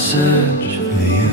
search for you.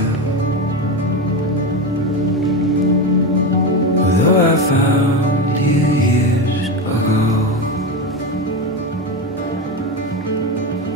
Although I found you years ago,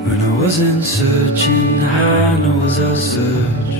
when I wasn't searching, I know was I searched.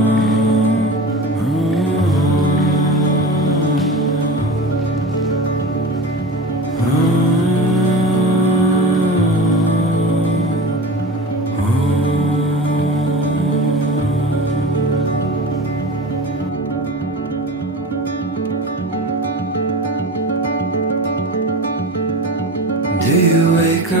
Do you wake up?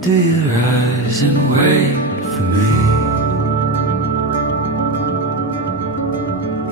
Do you rise and wait for me?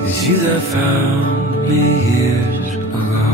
It's you that found me years ago.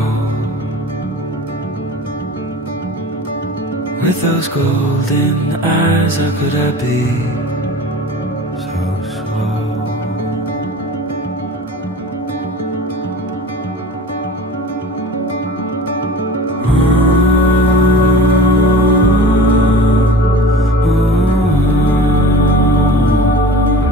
With those golden eyes, how could I be?